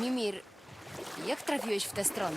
Mimir, jak trafiłeś w tę stronę?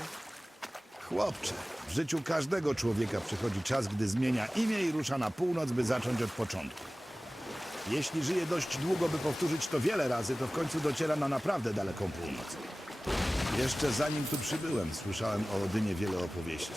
Chłopcze, w życiu każdego człowieka przychodzi czas, gdy zmienia imię i rusza na północ, by zacząć od początku. Jeśli żyje dość długo, by powtórzyć to wiele razy, to w końcu dociera na naprawdę daleką północ. Jeszcze zanim tu przybyłem, słyszałem o Odynie wiele opowieści.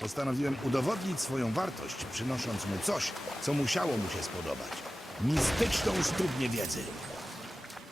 Postanowiłem udowodnić swoją wartość, przynosząc mu coś, co musiało mu się spodobać. Mistyczną studnię wiedzy.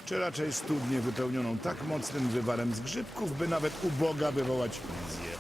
Czy raczej studnię wypełnioną tak mocnym wywarem z grzybków, by nawet u Boga wywołać wizję.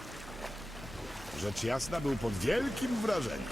Rzecz jasna był pod wielkim wrażeniem.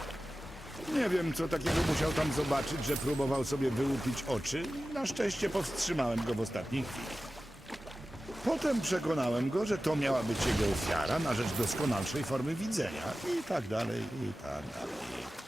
Nie wiem, co takiego musiał tam zobaczyć, że próbował sobie wyłupić oczy. Na szczęście powstrzymałem go w ostatniej chwili. Potem przekonałem go, że to miała być jego ofiara na rzecz doskonalszej formy widzenia. I tak dalej, i tak dalej.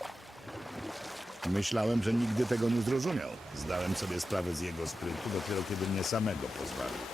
Myślałem, że nigdy tego nie zrozumiał. Zdałem sobie sprawę z jego sprytu dopiero kiedy mnie samego pozwolił.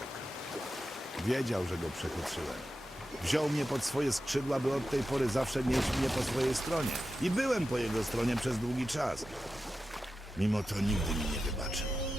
Wiedział, że go przechytrzyłem. Wziął mnie pod swoje skrzydła, by od tej pory zawsze mieć mnie po swojej stronie. I byłem po jego stronie przez długi czas. Mimo to nigdy mi nie wybaczył.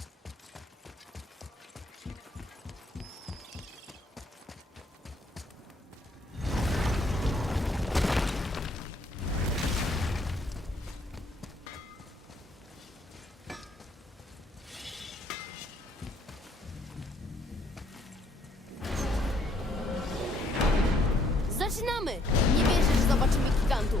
Nie wierzę, że zobaczymy gigantów.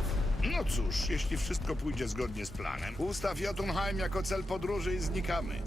No cóż, jeśli wszystko pójdzie zgodnie z planem, ustaw Jotunheim jako cel podróży i znikamy.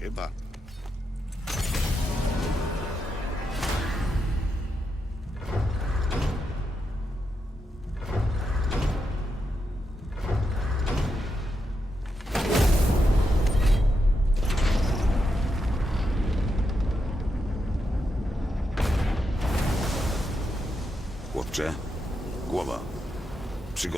Chyba.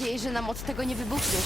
Nadzieję, że nam od tego nie wybuchniesz.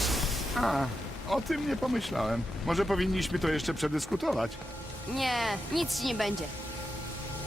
A, o tym nie pomyślałem. Może powinniśmy to jeszcze przedyskutować. Nie, nic ci nie będzie.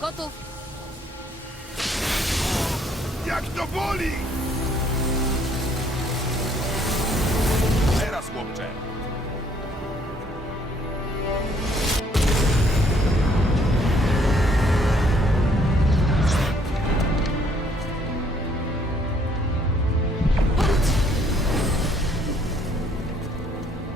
Gotów? Jak to boli! Teraz, chłopcze!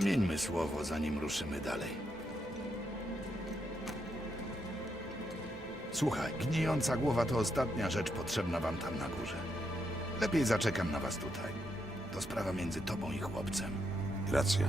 Zamieńmy słowo, zanim ruszymy dalej. Słuchaj, gnijąca głowa to ostatnia rzecz potrzebna wam tam na górze. Lepiej zaczekam na was tutaj. To sprawa między tobą i chłopcem. Racja.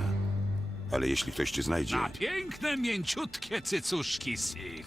Ale jeśli ktoś cię znajdzie, Na piękne, mięciutkie cycuszki, Sif.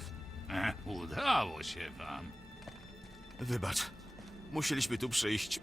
E, udało się wam. Wybacz. Musieliśmy tu przyjść.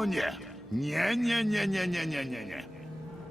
O nie! Nie, nie, nie, nie, nie, nie, nie, nie.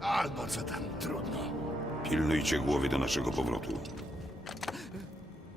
Albo co tam, trudno. pilnujcie głowy do naszego powrotu.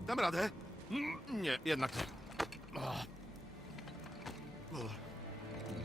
Dam radę? Mm, Nie, jednak nie.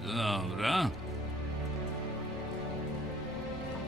Dobra.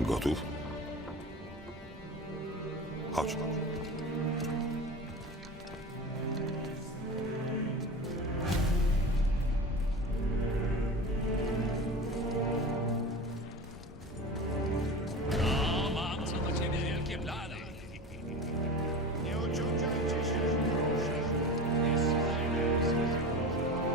Gotów? Chodź.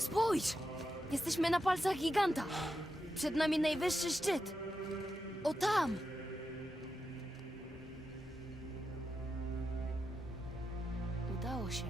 Spójrz! Jesteśmy na palcach giganta. Przed nami najwyższy szczyt. O tam! Udało się.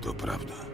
To prawda.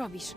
Robisz?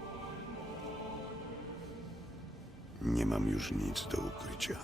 Nie mam już nic do ukrycia.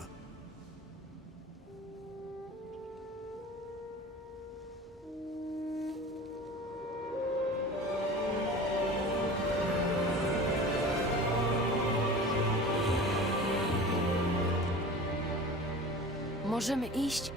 Możemy iść?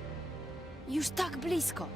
Już tak blisko.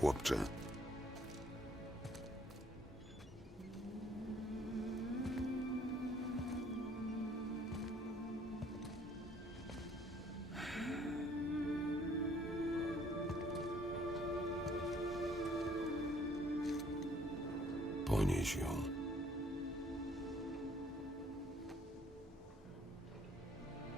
Chłopcze,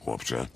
Chłopcze,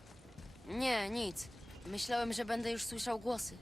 Nie, nic. Myślałem, że będę już słyszał głosy.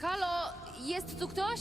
Halo, jest tu ktoś?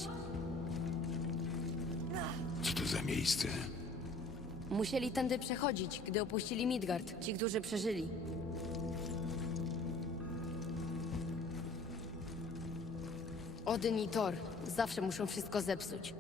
co to za miejsce? Musieli tędy przechodzić, gdy opuścili Midgard, ci, którzy przeżyli. Odyn i Thor zawsze muszą wszystko zepsuć.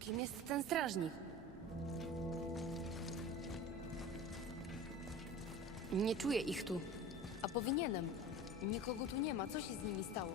Kim jest ten strażnik? Nie czuję ich tu. A powinienem. Nikogo tu nie ma. Co się z nimi stało?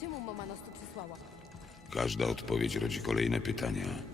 Czemu mama nas tu przysłała? Każda odpowiedź rodzi kolejne pytania.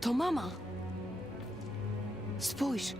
To mama. Spójrz.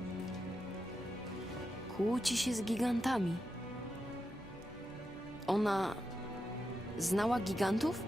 Kłóci się z gigantami. Ona znała gigantów?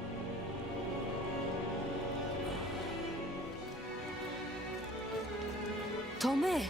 To my!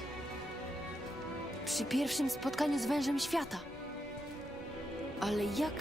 Przy pierwszym spotkaniu z wężem świata. Ale jak.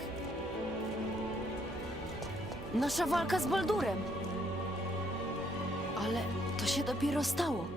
Nasza walka z Baldurem. Ale to się dopiero stało.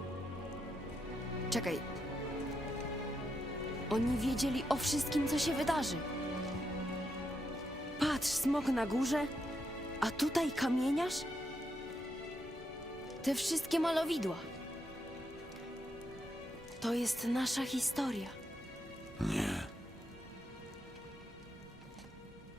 Czekaj. Oni wiedzieli o wszystkim, co się wydarzy. Patrz, smok na górze, a tutaj kamieniarz? Te wszystkie malowidła. To jest nasza historia. Nie.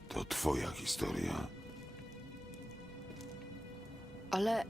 To twoja historia. Ale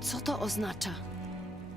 co to oznacza?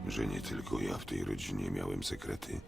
Że nie tylko ja w tej rodzinie miałem sekrety.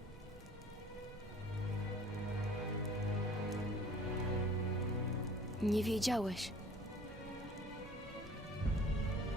Nie wiedziałeś.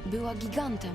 Była gigantem.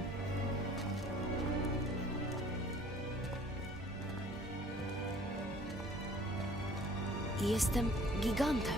Jestem gigantem.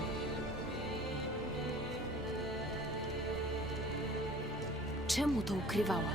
Czemu to ukrywała?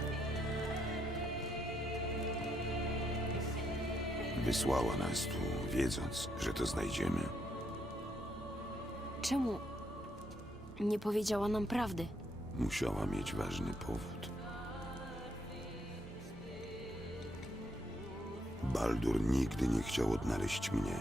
Wysłała nas tu, wiedząc, że to znajdziemy. Czemu nie powiedziała nam prawdy? Musiała mieć ważny powód. Baldur nigdy nie chciał odnaleźć mnie.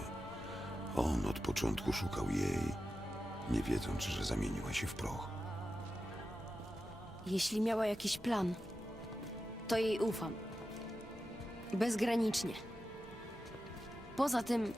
On od początku szukał jej, nie wiedząc, że zamieniła się w proch. Jeśli miała jakiś plan, to jej ufam. Bezgranicznie. Poza tym,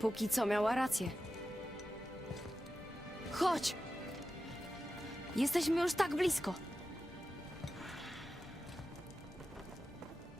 póki co miała rację. Chodź! Jesteśmy już tak blisko.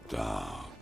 Tak.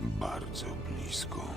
Bardzo blisko.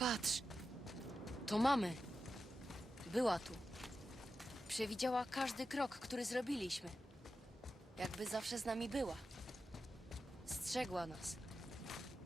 Patrz, to mamy. Była tu. Przewidziała każdy krok, który zrobiliśmy. Jakby zawsze z nami była. Strzegła nas.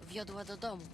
Wiodła do domu.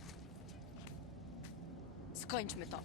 Skończmy to.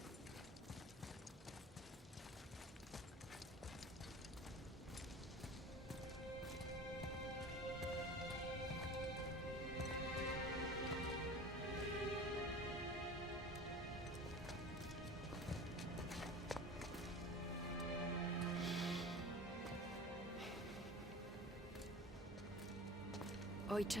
Ojcze,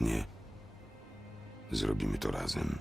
Nie. Zrobimy to razem.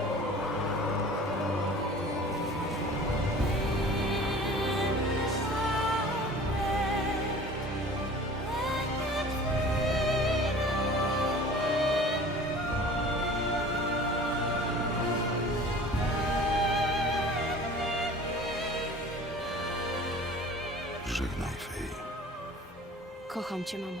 Kocham cię, mamo.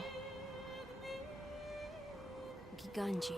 Giganci.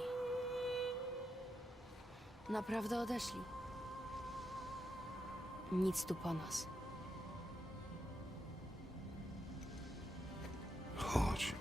Naprawdę odeszli. Nic tu po nas. Chodź.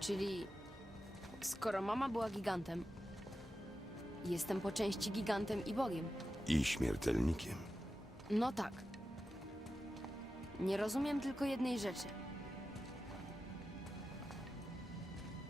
Czyli skoro mama była gigantem, jestem po części gigantem i bogiem. I śmiertelnikiem. No tak. Nie rozumiem tylko jednej rzeczy.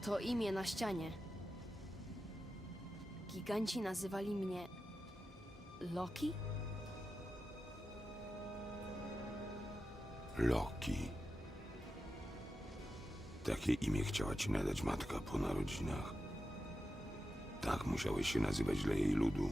To imię na ścianie. Giganci nazywali mnie Loki? Loki. Takie imię chciała ci nadać matka po narodzinach. Tak musiałeś się nazywać dla jej ludu.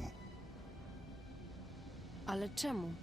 Ale czemu?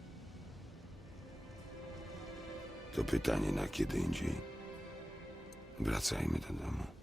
To pytanie na kiedy indziej. Wracajmy do domu.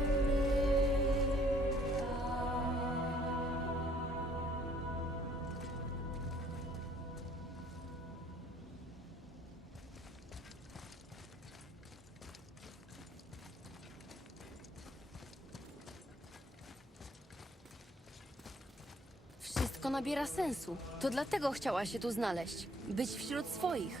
Nabiera sensu. To dlatego chciała się tu znaleźć. Być wśród swoich.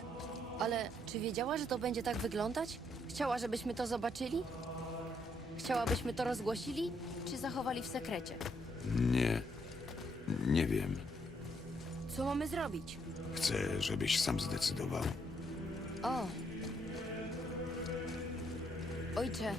Ale czy wiedziała, że to będzie tak wyglądać? Chciała, żebyśmy to zobaczyli? Chciałabyśmy to rozgłosili, czy zachowali w sekrecie? Nie. Nie wiem. Co mamy zrobić? Chcę, żebyś sam zdecydował. O. Ojcze,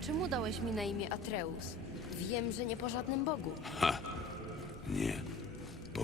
czemu dałeś mi na imię Atreus? Wiem, że nie po żadnym bogu. Nie.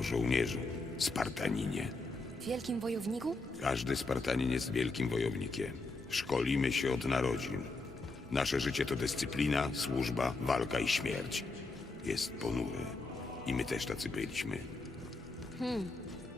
Żołnierzu. Spartaninie. Wielkim wojowniku? Każdy Spartanin jest wielkim wojownikiem. Szkolimy się od narodzin. Nasze życie to dyscyplina, służba, walka i śmierć. Jest ponury. I my też tacy byliśmy.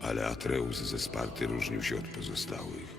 Ale Atreus ze Sparty różnił się od pozostałych.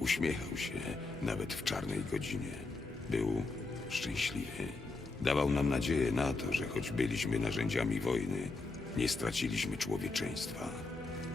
Uśmiechał się, nawet w czarnej godzinie. Był szczęśliwy. Dawał nam nadzieję na to, że choć byliśmy narzędziami wojny, nie straciliśmy człowieczeństwa,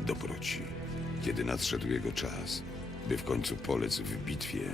dobroci. Kiedy nadszedł jego czas, by w końcu polec w bitwie,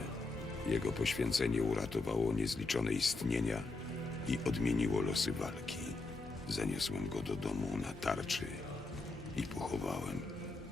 jego poświęcenie uratowało niezliczone istnienia i odmieniło losy walki. Zaniosłem go do domu na tarczy i pochowałem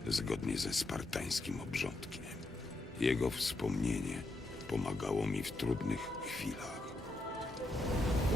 zgodnie ze spartańskim obrządkiem. Jego wspomnienie pomagało mi w trudnych chwilach.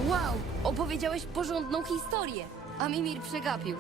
Wow! Opowiedziałeś porządną historię! A Mimir przegapił.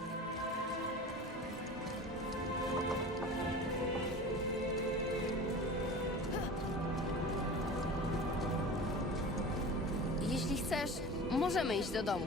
Jeśli chcesz, możemy iść do domu.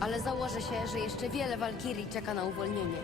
Ale założę się, że jeszcze wiele walkirii czeka na uwolnienie.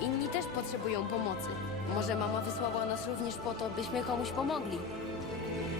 Inni też potrzebują pomocy. Może mama wysłała nas również po to, byśmy komuś pomogli.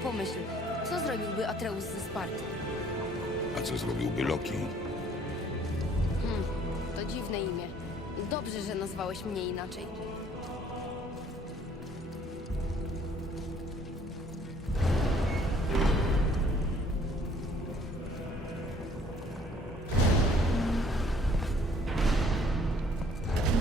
Pomyśl, co zrobiłby Atreus ze Sparty? A co zrobiłby Loki? To dziwne imię. Dobrze, że nazwałeś mnie inaczej.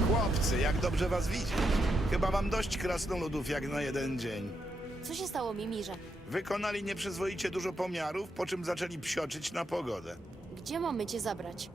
Chłopcy, jak dobrze was widzieć. Chyba mam dość krasnoludów jak na jeden dzień. Co się stało, Mimirze? Wykonali nieprzyzwoicie dużo pomiarów, po czym zaczęli psioczyć na pogodę. Gdzie mamy cię zabrać?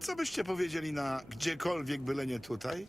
Co byście powiedzieli na gdziekolwiek, byle nie tutaj?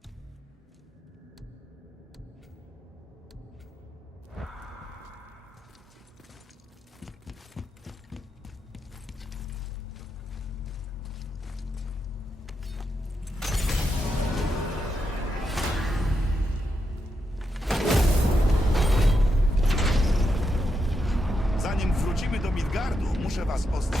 Muszę was ostrzec.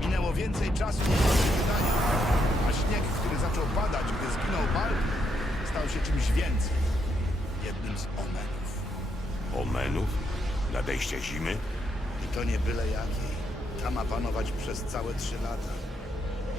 Minęło więcej czasu niż waszych wydania. A śnieg, który zaczął padać, gdy zginął Baldur, stał się czymś więcej. Jednym z omenów. Omenów? Nadejście zimy? I to nie byle jakiej. Ta ma panować przez całe trzy lata.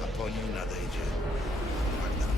A po niej nadejdzie Ragnar.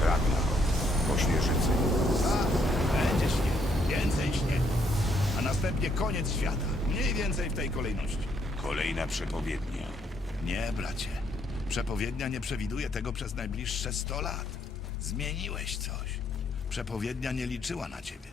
Ragnar. Po śnieżycy. A, będzie śnieg. Więcej śniegu. A następnie koniec świata. Mniej więcej w tej kolejności. Kolejna przepowiednia. Nie, bracie. Przepowiednia nie przewiduje tego przez najbliższe 100 lat. Zmieniłeś coś. Przepowiednia nie liczyła na ciebie.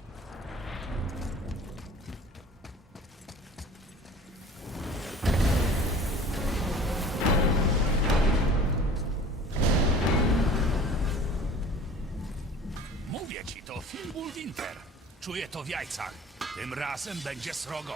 Mówię ci, to Fimbul Winter. Czuję to w jajcach. Tym razem będzie srogo.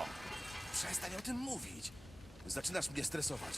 Przestań o tym mówić. Zaczynasz mnie stresować.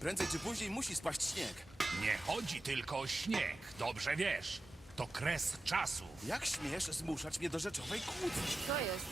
Prędzej czy później musi spaść śnieg. Nie chodzi tylko o śnieg, dobrze wiesz. To kres czasu. Jak śmiesz zmuszać mnie do rzeczowej kłótni? Co jest?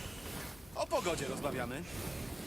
O pogodzie rozmawiamy.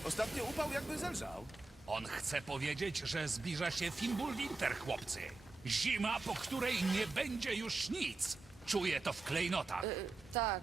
Ostatnio upał jakby zelżał. On chce powiedzieć, że zbliża się Fimbulwinter, chłopcy. Zima, po której nie będzie już nic. Czuję to w klejnotach. Y, tak,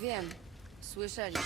wiem. Słyszeliśmy.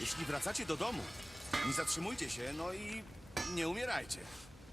Jeśli wracacie do domu, nie zatrzymujcie się, no i nie umierajcie.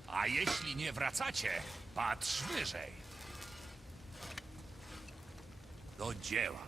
A jeśli nie wracacie, patrz wyżej. Do dzieła.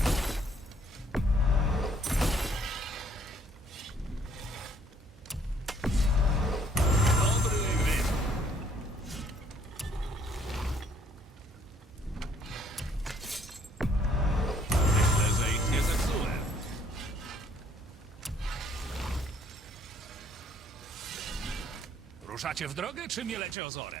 Ruszacie w drogę, czy mielecie ozorem?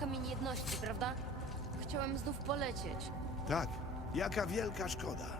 Kamień jedności, prawda? Chciałem znów polecieć. Tak, jaka wielka szkoda.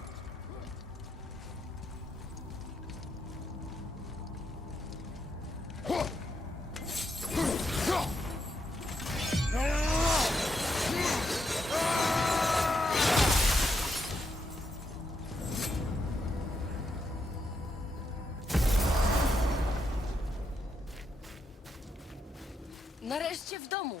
W domu.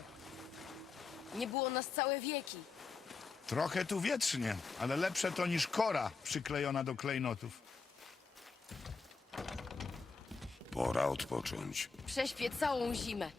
Nie było nas całe wieki. Trochę tu wietrznie, ale lepsze to niż kora przyklejona do klejnotów. Pora odpocząć. Prześpię całą zimę.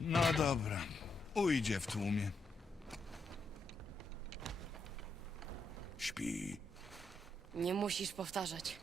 No dobra, ujdzie w tłumie. Śpi. Nie musisz powtarzać.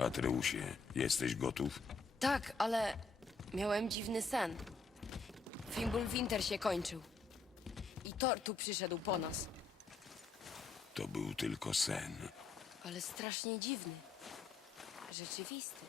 Atreusie, jesteś gotów? Tak, ale miałem dziwny sen. Fimbulwinter się kończył. I Thor tu przyszedł po nas. To był tylko sen. Ale strasznie dziwny. Rzeczywisty.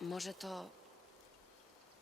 Może to...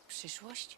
przyszłość?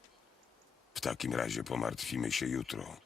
W takim razie pomartwimy się jutro.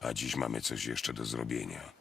A dziś mamy coś jeszcze do zrobienia.